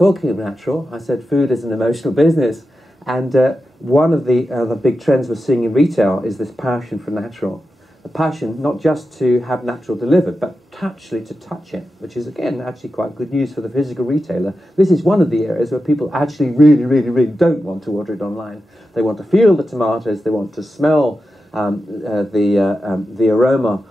talking of natural, I said food is an emotional business. And uh, one of the, uh, the big trends we're seeing in retail is this passion for natural. A passion not just to have natural delivered, but actually to touch it, which is again actually quite good news for the physical retailer. This is one of the areas where people actually really, really, really don't want to order it online. They want to feel the tomatoes, they want to smell um, uh, the, uh, um, the aroma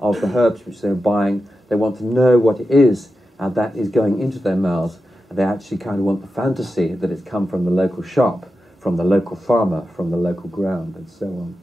of the herbs which they're buying, they want to know what it is uh, that is going into their mouths. They actually kind of want the fantasy that it's come from the local shop, from the local farmer, from the local ground, and so on.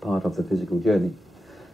Part of the physical journey.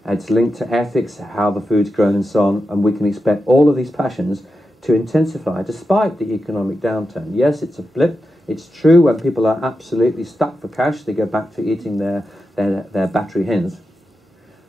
It's linked to ethics, how the food's grown, and so on. And we can expect all of these passions to intensify despite the economic downturn. Yes, it's a blip. It's true when people are absolutely stuck for cash, they go back to eating their, their, their battery hens.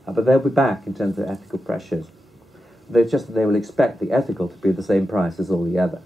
Uh, but they'll be back in terms of ethical pressures. They're just they will expect the ethical to be the same price as all the other.